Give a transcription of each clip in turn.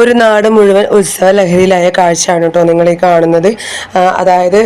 ഒരു നാട് മുഴുവൻ ഉത്സവ ലഹരിയിലായ കാഴ്ചയാണ് കേട്ടോ നിങ്ങൾ ഈ കാണുന്നത്. അതായത്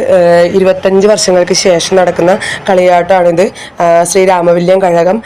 ഇരുപത്തഞ്ച് വർഷങ്ങൾക്ക് ശേഷം നടക്കുന്ന കളിയാട്ടമാണിത്. ശ്രീരാമവില്യം ശ്രീ രാമവില്യം കഴകം.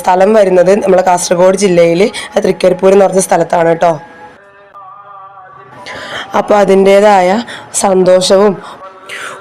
സ്ഥലം വരുന്നത് നമ്മളെ കാസർഗോഡ് ജില്ലയിൽ തൃക്കരിപ്പൂർ എന്ന് പറഞ്ഞ സ്ഥലത്താണ് കേട്ടോ. അപ്പോൾ അതിന്റേതായ സന്തോഷവും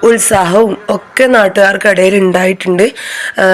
ഉത്സാഹവും ഒക്കെ നാട്ടുകാർക്കിടയിൽ ഉണ്ടായിട്ടുണ്ട്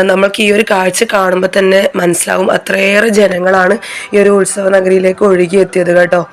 നമ്മൾക്ക് ഈ ഒരു കാഴ്ച കാണുമ്പോൾ തന്നെ മനസ്സിലാവും അത്രയേറെ ജനങ്ങളാണ് ഈ ഒരു ഉത്സവ നഗരിയിലേക്ക് ഒഴുകിയെത്തിയത് കേട്ടോ.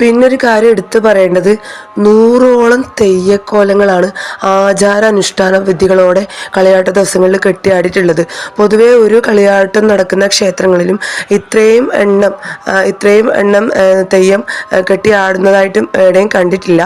പിന്നൊരു കാര്യം എടുത്തു പറയേണ്ടത് നൂറോളം തെയ്യക്കോലങ്ങളാണ് ആചാര അനുഷ്ഠാന വിധികളോടെ കളിയാട്ട ദിവസങ്ങളിൽ കെട്ടിയാടിയിട്ടുള്ളത്. പൊതുവേ ഒരു കളിയാട്ടം നടക്കുന്ന ക്ഷേത്രങ്ങളിലും ഇത്രയും എണ്ണം ഇത്രയും എണ്ണം തെയ്യം കെട്ടിയാടുന്നതായിട്ടും എവിടെയും കണ്ടിട്ടില്ല.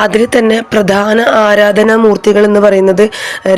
അതിൽ തന്നെ പ്രധാന ആരാധനാ മൂർത്തികൾ എന്ന് പറയുന്നത്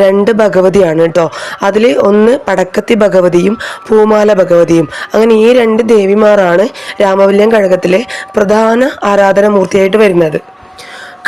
രണ്ട് ഭഗവതിയാണ് കേട്ടോ അതിൽ ഒന്ന് പടക്കത്തി ഭഗവതിയും പൂമാല ഭഗവതിയും. അങ്ങനെ ഈ രണ്ട് ദേവിമാരാണ് രാമവല്യം കഴകത്തിലെ പ്രധാന ആരാധനാ മൂർത്തിയായിട്ട് വരുന്നത്.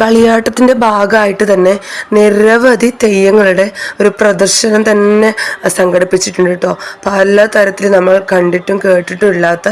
കളിയാട്ടത്തിന്റെ ഭാഗമായിട്ട് തന്നെ നിരവധി തെയ്യങ്ങളുടെ ഒരു പ്രദർശനം തന്നെ സംഘടിപ്പിച്ചിട്ടുണ്ട് കേട്ടോ. പല തരത്തിൽ നമ്മൾ കണ്ടിട്ടും കേട്ടിട്ടും ഇല്ലാത്ത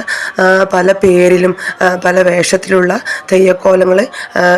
പല പേരിലും പല വേഷത്തിലുള്ള തെയ്യക്കോലങ്ങൾ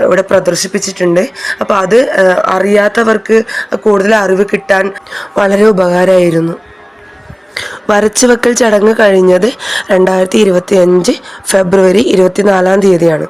ഇവിടെ പ്രദർശിപ്പിച്ചിട്ടുണ്ട്. അപ്പോൾ അത് അറിയാത്തവർക്ക് കൂടുതൽ അറിവ് കിട്ടാൻ വളരെ ഉപകാരമായിരുന്നു. വരച്ചു വെക്കൽ ചടങ്ങ് കഴിഞ്ഞത് രണ്ടായിരത്തി ഇരുപത്തി അഞ്ച് ഫെബ്രുവരി ഇരുപത്തിനാലാം തീയതിയാണ്.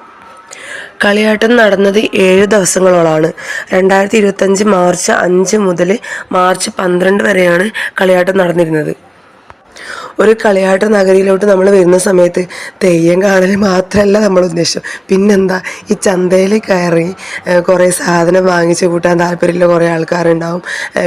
കളിയാട്ടം നടന്നത് ഏഴ് ദിവസങ്ങളോളാണ്. രണ്ടായിരത്തി ഇരുപത്തഞ്ച് മാർച്ച് അഞ്ച് മുതൽ മാർച്ച് പന്ത്രണ്ട് വരെയാണ് കളിയാട്ടം നടന്നിരുന്നത്. ഒരു കളിയാട്ട നഗരിയിലോട്ട് നമ്മൾ വരുന്ന സമയത്ത് തെയ്യം കാണൽ മാത്രമല്ല നമ്മൾ ഉദ്ദേശം പിന്നെന്താ ഈ ചന്തയിൽ കയറി കുറേ സാധനം വാങ്ങിച്ച് കൂട്ടാൻ താല്പര്യമുള്ള കുറേ ആൾക്കാരുണ്ടാവും.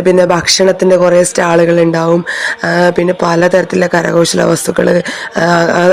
പിന്നെ ഭക്ഷണത്തിന്റെ കുറേ സ്റ്റാളുകൾ ഉണ്ടാവും. പിന്നെ പലതരത്തിലുള്ള കരകൗശല വസ്തുക്കൾ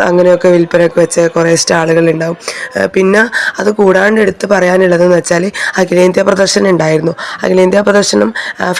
അങ്ങനെയൊക്കെ വിൽപ്പനയൊക്കെ വെച്ച കുറേ സ്റ്റാളുകൾ ഉണ്ടാവും. പിന്നെ അത് കൂടാണ്ട് എടുത്ത് പറയാനുള്ളതെന്ന് വെച്ചാൽ അഖിലേന്ത്യാ പ്രദർശനം ഉണ്ടായിരുന്നു. അഖിലേന്ത്യാ പ്രദർശനം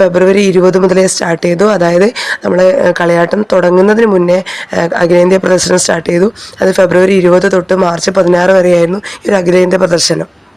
ഫെബ്രുവരി ഇരുപത് മുതലേ സ്റ്റാർട്ട് ചെയ്തു. അതായത് നമ്മൾ കളിയാട്ടം തുടങ്ങുന്നതിന് മുന്നേ ആ, അഖിലേന്ത്യാ പ്രദർശനം സ്റ്റാർട്ട് ചെയ്തു. അത് ഫെബ്രുവരി ഇരുപത് തൊട്ട് മാർച്ച് പതിനാറ് വരെയായിരുന്നു ഈ ഒരു അഖിലേന്ത്യാ പ്രദർശനം.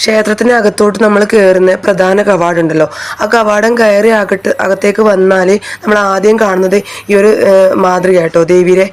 ക്ഷേത്രത്തിന് അകത്തോട്ട് നമ്മൾ കയറുന്ന പ്രധാന കവാടുണ്ടല്ലോ. ആ കവാടം കയറി അകട്ട് അകത്തേക്ക് വന്നാൽ നമ്മൾ ആദ്യം കാണുന്നത് ഈ ഒരു ഏഹ്, മാതൃക കേട്ടോ ദേവിയുടെ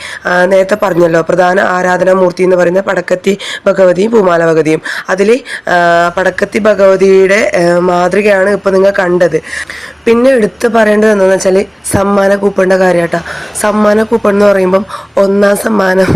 നേരത്തെ പറഞ്ഞല്ലോ പ്രധാന ആരാധനാമൂർത്തി എന്ന് പറയുന്ന പടക്കത്തി ഭഗവതിയും പൂമാല ഭഗവതിയും അതിൽ പടക്കത്തി ഭഗവതിയുടെ മാതൃകയാണ് ഇപ്പോൾ നിങ്ങൾ കണ്ടത്. പിന്നെ എടുത്ത് പറയേണ്ടത് എന്താണെന്ന് വെച്ചാൽ സമ്മാന കൂപ്പണിന്റെ കാര്യമാട്ടോ സമ്മാന കൂപ്പൺ എന്ന് പറയുമ്പം ഒന്നാം സമ്മാനം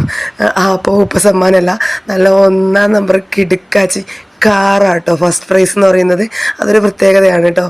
ആപ്പോ ഉപ്പ സമ്മാനമല്ല നല്ല ഒന്നാം നമ്പർ കിടുക്കാച്ചി കാറാട്ടോ ഫസ്റ്റ് പ്രൈസ് എന്ന് പറയുന്നത് അതൊരു പ്രത്യേകതയാണ് കേട്ടോ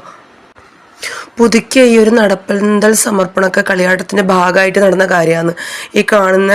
പുതുക്കിയ ഈ ഒരു നടപ്പന്തൽ സമർപ്പണമൊക്കെ കളിയാട്ടത്തിന്റെ ഭാഗമായിട്ട് നടന്ന കാര്യമാണ്. ഈ കാണുന്ന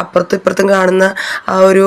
അപ്പുറത്തും ഇപ്പുറത്തും കാണുന്ന ആ ഒരു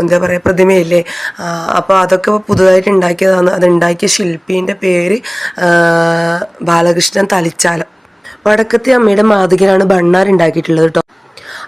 എന്താ പറയുക പ്രതിമയില്ലേ? അപ്പോൾ അതൊക്കെ പുതുതായിട്ട് ഉണ്ടാക്കിയതാണ്. അത് ഉണ്ടാക്കിയ ശില്പീന്റെ പേര് ബാലകൃഷ്ണൻ തലിച്ചാലം വടക്കത്തെ അമ്മയുടെ മാതൃകയിലാണ് ബണ്ണാർ ഉണ്ടാക്കിയിട്ടുള്ളത് കേട്ടോ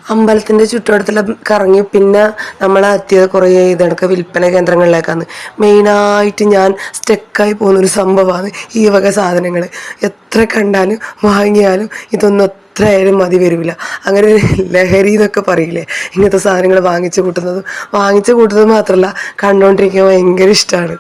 അമ്പലത്തിന്റെ ചുറ്റുവട്ടത്തിൽ കറങ്ങി പിന്നെ നമ്മളെ എത്തിയത് കുറേ ഇതൊക്കെ വിൽപ്പന കേന്ദ്രങ്ങളിലേക്കാണ്. മെയിനായിട്ട് ഞാൻ സ്റ്റെക്കായി പോകുന്നൊരു സംഭവമാണ് ഈ വക സാധനങ്ങൾ എത്ര കണ്ടാലും വാങ്ങിയാലും ഇതൊന്നും എത്ര ആയാലും മതി വരില്ല അങ്ങനെ ലഹരി എന്നൊക്കെ പറയില്ലേ? ഇങ്ങനത്തെ സാധനങ്ങൾ വാങ്ങിച്ചു കൂട്ടുന്നതും. വാങ്ങിച്ചു കൂട്ടുന്നത് മാത്രമല്ല കണ്ടുകൊണ്ടിരിക്കാൻ ഭയങ്കര ഇഷ്ടമാണ്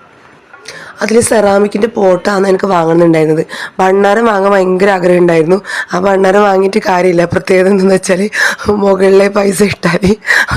അതിൽ സെറാമിക്കിന്റെ പോട്ടാണ് എനിക്ക് വാങ്ങുന്നുണ്ടായിരുന്നത്. ഭണ്ണാരം വാങ്ങാൻ ഭയങ്കര ആഗ്രഹം ഉണ്ടായിരുന്നു ആ ഭണ്ണാരം വാങ്ങിയിട്ട് കാര്യമില്ല. പ്രത്യേകത എന്തെന്ന് വെച്ചാൽ മുകളിലെ പൈസ ഇട്ടാൽ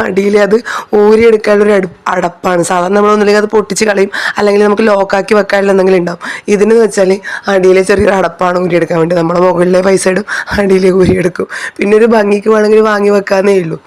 അടിയിൽ അത് ഊരിയെടുക്കാനുള്ള ഒരു അടപ്പാണ്. സാധാരണ നമ്മളൊന്നുമില്ലെങ്കിൽ അത് പൊട്ടിച്ച് കളയും. അല്ലെങ്കിൽ നമുക്ക് ലോക്കാക്കി വെക്കാനുള്ള എന്തെങ്കിലും ഉണ്ടാവും. ഇതിനെന്ന് വെച്ചാൽ അടിയിലെ ചെറിയൊരു അടപ്പാണ് ഊരിയെടുക്കാൻ വേണ്ടി. നമ്മുടെ മുകളിലെ പൈസ ഇടും അടിയിൽ ഊരിയെടുക്കും. പിന്നെ ഒരു ഭംഗിക്ക് വേണമെങ്കിൽ വാങ്ങി വെക്കാന്നേ ഉള്ളൂ.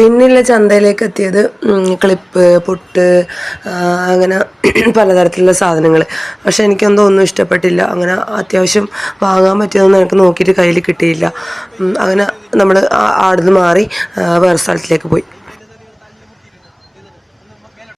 പിന്നെയുള്ള ചന്തയിലേക്ക് എത്തിയത് ക്ലിപ്പ് പൊട്ട് അങ്ങനെ പലതരത്തിലുള്ള സാധനങ്ങൾ പക്ഷെ എനിക്കെന്തോ ഒന്നും ഇഷ്ടപ്പെട്ടില്ല. അങ്ങനെ അത്യാവശ്യം വാങ്ങാൻ പറ്റിയതൊന്നും എനിക്ക് നോക്കിയിട്ട് കയ്യിൽ കിട്ടിയില്ല. അങ്ങനെ നമ്മൾ ആടുന്ന് മാറി വേറെ സ്ഥലത്തിലേക്ക് പോയി.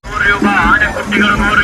നൂറ് രൂപ ഏതൊരു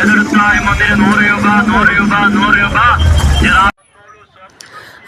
ഏതെടുത്താലും ഒന്നിന് നൂറ് രൂപ നൂറ് രൂപ നൂറ് രൂപ.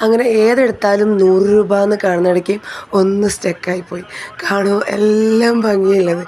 അങ്ങനെ ഏതെടുത്താലും നൂറ് രൂപ എന്ന് കാണുന്നിടയ്ക്ക് ഒന്ന് സ്റ്റക്കായിപ്പോയി കാണുമോ എല്ലാം ഭംഗിയുള്ളത്.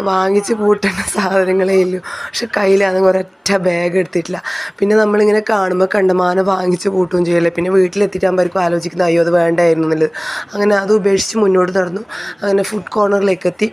വാങ്ങിച്ച് പൂട്ടേണ്ട സാധനങ്ങളേ ഇല്ലൂ. പക്ഷെ കയ്യിലാണെങ്കിൽ ഒരൊറ്റ ബാഗ് എടുത്തിട്ടില്ല. പിന്നെ നമ്മളിങ്ങനെ കാണുമ്പോൾ കണ്ടമാനം വാങ്ങിച്ച് പൂട്ടുകയും ചെയ്യല്ലേ. പിന്നെ വീട്ടിലെത്തിയിട്ടാകുമ്പോഴേക്കും ആലോചിക്കുന്നത് അയ്യോ അത് വേണ്ടായിരുന്നു എന്നുള്ളത്. അങ്ങനെ അത് ഉപേക്ഷിച്ച് മുന്നോട്ട് നടന്നു. അങ്ങനെ ഫുഡ് കോർണറിലേക്ക് എത്തി.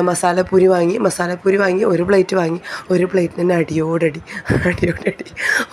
മസാലപ്പൂരി വാങ്ങി. മസാലപ്പൂരി വാങ്ങി. ഒരു പ്ലേറ്റ് വാങ്ങി. ഒരു പ്ലേറ്റിന് തന്നെ അടിയോടടി. അടിയോടടി.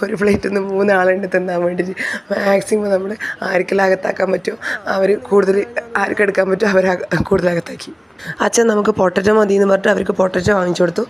ഒരു പ്ലേറ്റ് നിന്ന് മൂന്നാളുണ്ട് തിന്നാൻ വേണ്ടിയിട്ട് മാക്സിമം നമ്മൾ ആർക്കെല്ലാം അകത്താക്കാൻ പറ്റുമോ അവർ കൂടുതൽ ആർക്ക് എടുക്കാൻ പറ്റുമോ അവർ കൂടുതൽ അകത്താക്കി. അച്ഛൻ നമുക്ക് പൊട്ടറ്റോ മതി എന്ന് പറഞ്ഞിട്ട് അവർക്ക് പൊട്ടറ്റോ വാങ്ങിച്ചു കൊടുത്തു.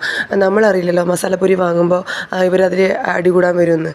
നമ്മളറിയില്ലല്ലോ മസാലപ്പൊരി വാങ്ങുമ്പോൾ ഇവരതിൽ അടികൂടാൻ വരുമെന്ന്.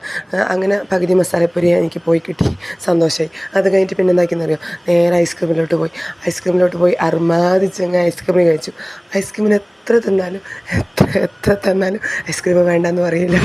അങ്ങനെ പകുതി മസാലപ്പൊരി എനിക്ക് പോയി കിട്ടി. സന്തോഷമായി അത് കഴിഞ്ഞിട്ട് പിന്നെ എന്താക്കിയെന്നറിയോ? നേരെ ഐസ്ക്രീമിലോട്ട് പോയി. ഐസ്ക്രീമിലോട്ട് പോയി അർമാദിച്ചങ്ങ് ഐസ്ക്രീം കഴിച്ചു. ഐസ്ക്രീമിന് എത്ര തന്നാലും എത്ര എത്ര തന്നാലും ഐസ്ക്രീം വേണ്ടെന്ന് പറയില്ല.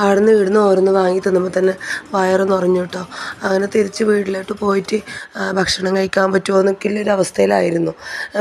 ആടുന്ന് ഇവിടുന്ന് ഓരോന്ന് വാങ്ങി തന്നപ്പോൾ തന്നെ വയറ് നിറഞ്ഞു കേട്ടോ. അങ്ങനെ തിരിച്ച് വീട്ടിലോട്ട് പോയിട്ട് ഭക്ഷണം കഴിക്കാൻ പറ്റുമോ എന്നൊക്കെ ഉള്ളൊരു അവസ്ഥയിലായിരുന്നു.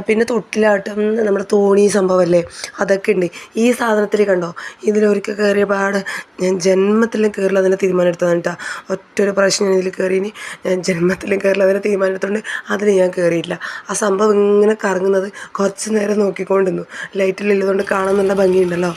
പിന്നെ തൊട്ടിലാട്ടം നമ്മുടെ തോണി സംഭവമല്ലേ അതൊക്കെ ഉണ്ട്. ഈ സാധനത്തിൽ കണ്ടോ ഇതിലൊരിക്കൽ കയറിയ പാട് ഞാൻ ജന്മത്തിലും കയറില്ല അതിനെ തീരുമാനം എടുത്തതാണ് കേട്ടോ. ഒറ്റ ഒരു പ്രാവശ്യം ഞാൻ ഇതിൽ കയറിയിന് ഞാൻ ജന്മത്തിലും കയറില്ല അതിനെ തീരുമാനം അതിൽ ഞാൻ കയറിയില്ല ആ സംഭവം ഇങ്ങനെ കറങ്ങുന്നത് കുറച്ച് നേരം നോക്കിക്കൊണ്ടിരുന്നു. ലൈറ്റിലുള്ളതുകൊണ്ട് കാണാൻ നല്ല ഭംഗിയുണ്ടല്ലോ.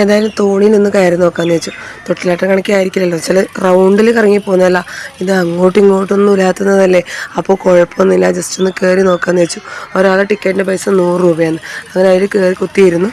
ഏതായാലും തോണിയിൽ നിന്ന് കയറി നോക്കാന്ന് വെച്ചു. തൊട്ടിലാട്ടം കണക്കായിരിക്കില്ലല്ലോ ചില റൗണ്ടിൽ കറങ്ങി പോകുന്നതല്ല. ഇത് അങ്ങോട്ടും ഇങ്ങോട്ടൊന്നും ഇല്ലാത്തതല്ലേ. അപ്പോൾ കുഴപ്പമൊന്നുമില്ല. ജസ്റ്റ് ഒന്ന് കയറി നോക്കാന്ന് വെച്ചു. ഒരാളെ ടിക്കറ്റിന്റെ പൈസ നൂറ് രൂപയാണ്. അങ്ങനെ അതിൽ കയറി കുത്തിയിരുന്നു.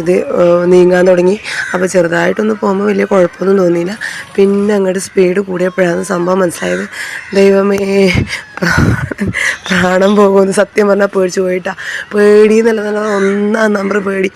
ഇത് നീങ്ങാൻ തുടങ്ങി. അപ്പോൾ ചെറുതായിട്ടൊന്ന് പോകുമ്പോൾ വലിയ കുഴപ്പമൊന്നും തോന്നിയില്ല. പിന്നെ അങ്ങോട്ട് സ്പീഡ് കൂടിയപ്പോഴാണ് സംഭവം മനസ്സിലായത്. ദൈവമേ പ്രാണം പോകുമെന്ന് സത്യം പറഞ്ഞാൽ പേടിച്ച് പോയിട്ടാ. പേടി എന്നല്ല ഒന്നാം നമ്പർ പേടി.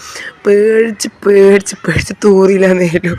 പേടിച്ച് പേടിച്ച് പേടിച്ച് തൂറിയില്ല നേരു.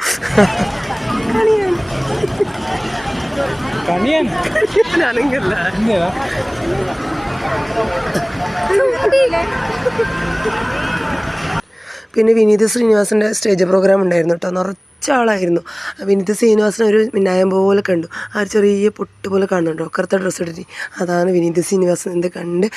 പിന്നെ വിനീത് ശ്രീനിവാസന്റെ സ്റ്റേജ് പ്രോഗ്രാം ഉണ്ടായിരുന്നു കേട്ടോ. നിറച്ച ആളായിരുന്നു. വിനീത് ശ്രീനിവാസൻ ഒരു മിന്നായം പോലെ കണ്ടു. ആ ഒരു ചെറിയ പൊട്ട് പോലെ കാണുന്നുണ്ടോ? കറുത്ത ഡ്രസ്സ് ഇട്ടിട്ട്. അതാണ് വിനീത് ശ്രീനിവാസൻ എന്ത് കണ്ട്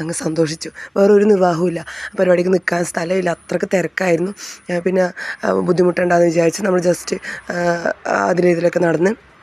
അങ്ങ് സന്തോഷിച്ചു. വേറെ ഒരു നിർവാഹമില്ല പരിപാടിക്ക് നിൽക്കാൻ സ്ഥലമില്ല. അത്രയ്ക്ക് തിരക്കായിരുന്നു. പിന്നെ ബുദ്ധിമുട്ടുണ്ടാകുന്ന വിചാരിച്ച് നമ്മൾ ജസ്റ്റ് അതിലിതിലൊക്കെ നടന്ന്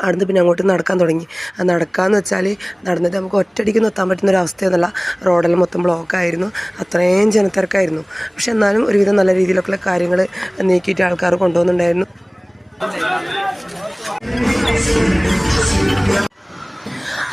അവിടുന്ന് പിന്നെ അങ്ങോട്ട് നടക്കാൻ തുടങ്ങി. ആ നടക്കാന്ന് വെച്ചാൽ നടന്നിട്ട് നമുക്ക് ഒറ്റയടിക്ക് നിർത്താൻ പറ്റുന്ന ഒരു അവസ്ഥയൊന്നുമല്ല റോഡെല്ലാം മൊത്തം ബ്ലോക്കായിരുന്നു അത്രയും ജനത്തിരക്കായിരുന്നു. പക്ഷെ എന്നാലും ഒരുവിധം നല്ല രീതിയിലൊക്കെയുള്ള കാര്യങ്ങൾ നീക്കിയിട്ട് ആൾക്കാർ കൊണ്ടുപോകുന്നുണ്ടായിരുന്നു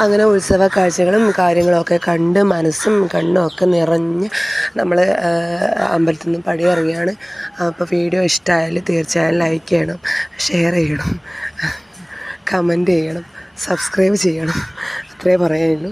അങ്ങനെ ഉത്സവ കാഴ്ചകളും കാര്യങ്ങളൊക്കെ കണ്ട് മനസ്സും കണ്ണും ഒക്കെ നിറഞ്ഞ് നമ്മൾ അമ്പലത്തിൽ നിന്ന് പടി ഇറങ്ങിയാണ് അപ്പോൾ വീഡിയോ ഇഷ്ടമായാൽ തീർച്ചയായും ലൈക്ക് ചെയ്യണം ഷെയർ ചെയ്യണം. കമന്റ് ചെയ്യണം സബ്സ്ക്രൈബ് ചെയ്യണം. അത്രേ പറയാനുള്ളൂ.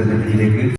അജണ്ടിയിലേക്ക്